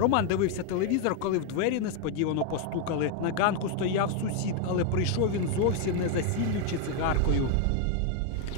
Роман дивився телевізор, коли в двері несподівано постукали. На ганку стояв сусід, але прийшов він зовсім не за сіллю чи цигаркою.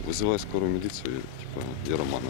Вызывай скорую милицию, типа, я Романа,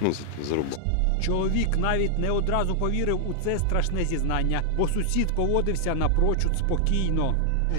ну, за- зарубал. Чоловік навіть не одразу повірив у це страшне зізнання, бо сусід поводився напрочуд спокійно.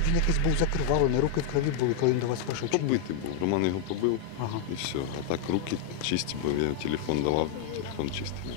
Він якийсь був закривалений, руки в крові були, коли він до вас прийшов. Побитий був. Роман його побив Ага. і все. А так руки чисті, бо я телефон давав, телефон чистий.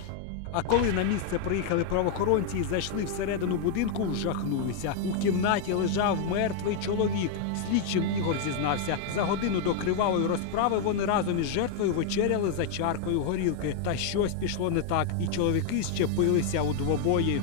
А коли на місце приїхали правоохоронці і зайшли всередину будинку, вжахнулися. У кімнаті лежав мертвий чоловік. Слідчим Ігор зізнався. За годину до кривавої розправи вони разом із жертвою вечеряли за чаркою горілки. Та щось пішло не так, і чоловіки щепилися у двобої.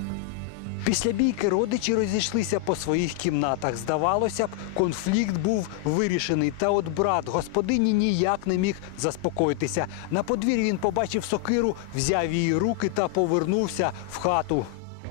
Після бійки родичі розійшлися по своїх кімнатах. Здавалося б, конфлікт був вирішений. Та от брат господині ніяк не міг заспокоїтися. На подвір'ї він побачив сокиру, взяв її руки та повернувся в хату.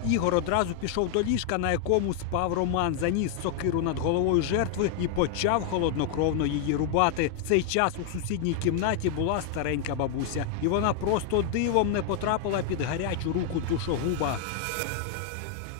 Ігор одразу пішов до ліжка, на якому спав Роман, заніс сокиру над головою жертви і почав холоднокровно її рубати. В цей час у сусідній кімнаті була старенька бабуся, і вона просто дивом не потрапила під гарячу руку тушогуба.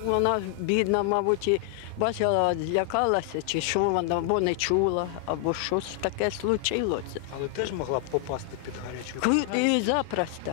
Вона бідна, мабуть, і бачила, злякалася, чи що вона або не чула, або щось таке случилося. Але теж могла б попасти під гарячу І запросто.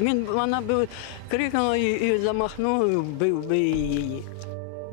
Він, вона б крикнула і, і замахнула, і вбив би її.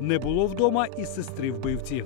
Не було вдома і сестри вбивці.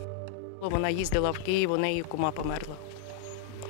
Вона їздила в Київ, у неї кума померла.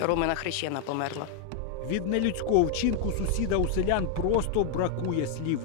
Ромина хрещена померла. Від нелюдського вчинку сусіда у селян просто бракує слів.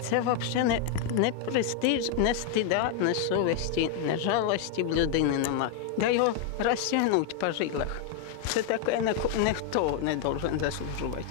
Це взагалі не, не престиж, не стида, не совісті, не жалості в людини нема. Да його розтягнуть по жилах. Це таке ні- ніхто не должен заслужувати.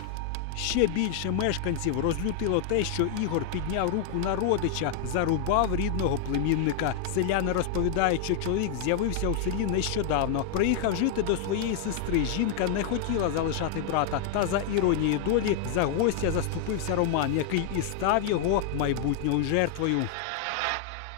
Ще більше мешканців розлютило те, що Ігор підняв руку на родича, зарубав рідного племінника. Селяни розповідають, що чоловік з'явився у селі нещодавно. Приїхав жити до своєї сестри. Жінка не хотіла залишати брата. Та за іронією долі за гостя заступився Роман, який і став його майбутньою жертвою.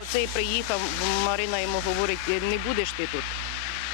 Оцей приїхав, Марина йому говорить, не будеш ти тут.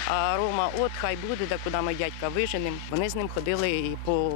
А Рома, от хай буде, да куди ми дядька виженемо. Вони з ним ходили і по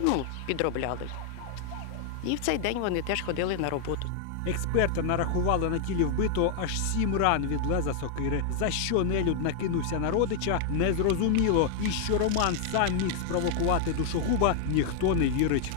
ну, підробляли. І в цей день вони теж ходили на роботу. Експерти нарахували на тілі вбитого аж сім ран від леза сокири. За що нелюд накинувся на родича, незрозуміло. І що Роман сам міг спровокувати душогуба, ніхто не вірить.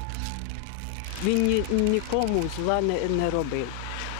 Він ні, нікому зла не, не робив.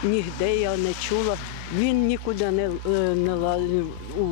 Нігде я не чула. Він нікуди не, е, не лазив у,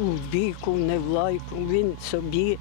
у бійку, не в лайку. Він собі.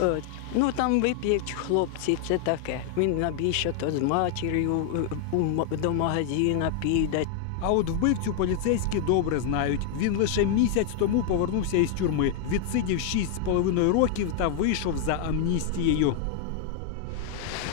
Е, Ну там вип'ють хлопці, це таке. Він набільше то з матір'ю е, до магазина піде. А от вбивцю поліцейські добре знають. Він лише місяць тому повернувся із тюрми, відсидів шість з половиною років та вийшов за амністією.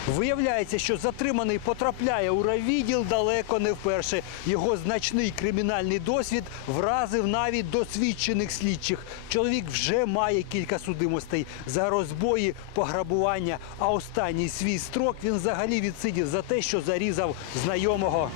Виявляється, що затриманий потрапляє у райвідділ далеко не вперше. Його значний кримінальний досвід вразив навіть досвідчених слідчих. Чоловік вже має кілька судимостей за розбої, пограбування. А останній свій строк він взагалі відсидів за те, що зарізав знайомого.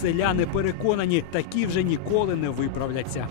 Селяни переконані, такі вже ніколи не виправляться.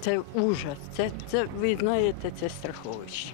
Це ужас. Це, це ви знаєте, це страховище.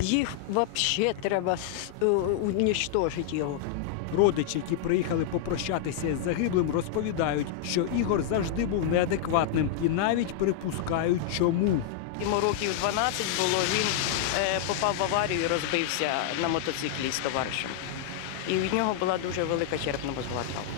Їх взагалі треба е, унічтожити його. Родичі, які приїхали попрощатися з загиблим, розповідають, що Ігор завжди був неадекватним і навіть припускають, чому. Йому років 12 було, він е, попав в аварію і розбився на мотоциклі з товаришем. І від нього була дуже велика черепно-мозгова травма.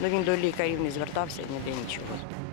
Ну, він до лікарів не звертався, ніде нічого.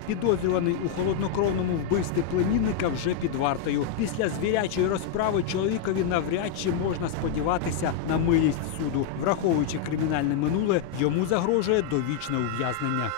Підозрюваний у холоднокровному вбивстві племінника вже під вартою. Після звірячої розправи чоловікові навряд чи можна сподіватися на милість суду. Враховуючи кримінальне минуле, йому загрожує довічне ув'язнення.